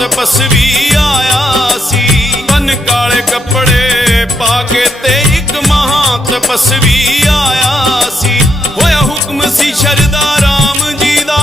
ਤਪਸਵੀ ਆਇਆ ਸੀ। ਬਨ ਕਾਲੇ ਕੱਪੜੇ ਪਾ ਕੇ ਤੇ ਇੱਕ ਮਹਾ ਤਪਸਵੀ ਆਇਆ ਸੀ। ਹੋਇਆ ਹੁਕਮ ਸੀ ਸ਼ਰਦਾ ਰਾਮ ਜੀ ਦਾ।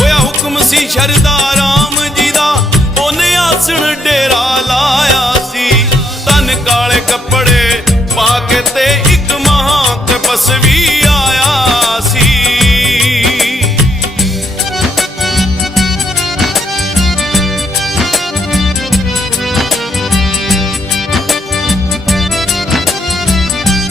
ਹੋਇਆ ਹੁਕਮ ਸੀ ਸ਼ਰਦਾ ਰਾਮ ਜੀ ਦਾ। ਉਹਨੇ ਆਸਣ ਡੇਰਾ ਲਾਇਆ ਸੀ। ਤਨ ਕਾਲੇ ਕੱਪੜੇ ਪਾ ਕੇ ਤੇ ਇੱਕ ਮਹਾ ਤਪਸਵੀ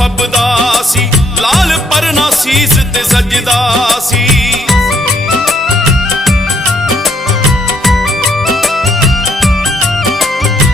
ਫੱਬਦਾ ਸੀ, ਲਾਲ ਪਰਨਾ ਸੀਸ ਤੇ ਸਜਦਾ ਸੀ।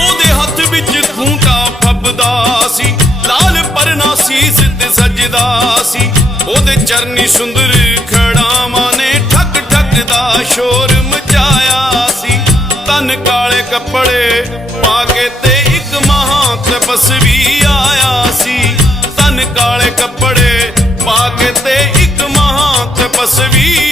ਉਹਦੇ ਹੱਥ ਵਿੱਚ ਖੂੰਟਾ ਫੱਬਦਾ ਸੀ, ਲਾਲ ਪਰਨਾ ਸੀਸ ਤੇ ਸਜਦਾ ਸੀ। ਉਹਦੇ ਚਰਨੀ ਸੁੰਦਰ ਖੜਾਵਾਂ ਨੇ ਠੱਕ ਠੱਕ ਦਾ ਸ਼ੋਰ ਮਚਾਇਆ ਸੀ। ਤਨ ਕਾਲੇ ਕੱਪੜੇ ਪਾ ਕੇ ਤੇ ਇੱਕ ਮਹਾ ਤਪਸਵੀ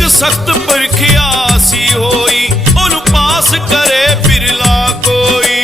ਇੱਕ ਸਖਤ ਪਰਖਿਆ ਸੀ ਹੋਈ, ਉਹਨੂੰ ਪਾਸ ਕਰੇ ਬਿਰਲਾ ਕੋਈ।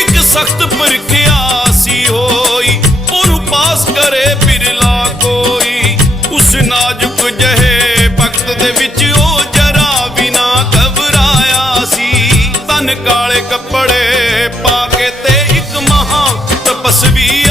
ਇੱਕ ਸਖਤ ਪਰਖਿਆ ਸੀ ਹੋਈ, ਉਹਨੂੰ ਪਾਸ ਕਰੇ ਬਿਰਲਾ ਕੋਈ। ਉਸ ਨਾਜ਼ੁਕ ਜਹੇ ਵਕਤ ਦੇ ਵਿੱਚ ਉਹ ਜਰਾ ਵੀ ਨਾ ਘਬਰਾਇਆ ਸੀ। ਤਨ ਕਾਲੇ ਕੱਪੜੇ ਪਾ ਕੇ ਤੇ ਇੱਕ ਮਹਾ ਤਪਸਵੀ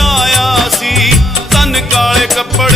ਕਾਲੇ ਕੱਪੜੇ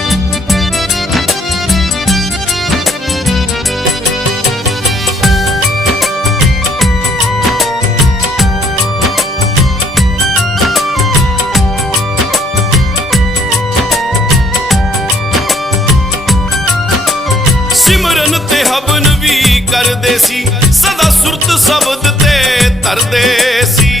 ਕਰਦੇ ਸੀ, ਸਦਾ ਸੁਰਤ ਸ਼ਬਦ ਤੇ ਤਰਦੇ ਸੀ।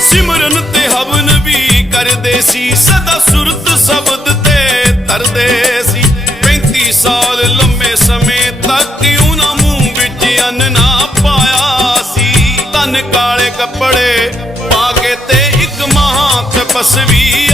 ਸਿਮਰਨ ਤੇ ਹਵਨ ਵੀ ਕਰਦੇ ਸੀ, ਸਦਾ ਸੁਰਤ ਸ਼ਬਦ ਤੇ ਧਰਦੇ ਸੀ। 35 ਸਾਲ ਲੰਮੇ ਸਮੇਂ ਤੱਕ ਉਹਨਾਂ ਮੂੰਹ ਵਿੱਚ ਅੰਨ ਨਾ ਪਾਇਆ ਸੀ। ਤਨ ਕਾਲੇ ਕੱਪੜੇ ਪਾ ਕੇ ਤੇ ਇੱਕ ਮਹਾ ਤਪਸਵੀ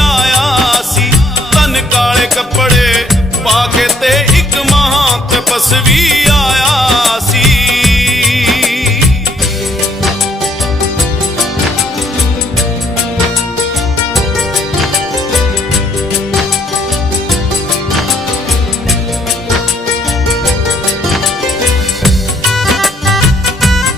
ਕੱਪੜੇ ਪਾ ਕੇ ਤੇ ਇੱਕ ਮਹਾ ਤਪਸਵੀ ਆਇਆ ਸੀ।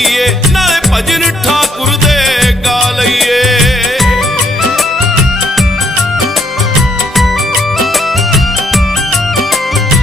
ਲਈਏ, ਨਾਲੇ ਭਜਨ ਠਾਕੁਰ ਦੇ ਗਾ ਲਈਏ।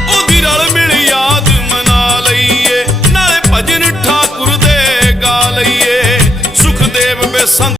ਉਹਦੀ ਰਲ ਮਿਲ ਯਾਦ ਮਨਾ ਲਈਏ, ਨਾਲੇ ਭਜਨ ਠਾਕੁਰ ਦੇ ਗਾ ਲਈਏ। ਸੁਖਦੇਵ ਬੇਸੰਤ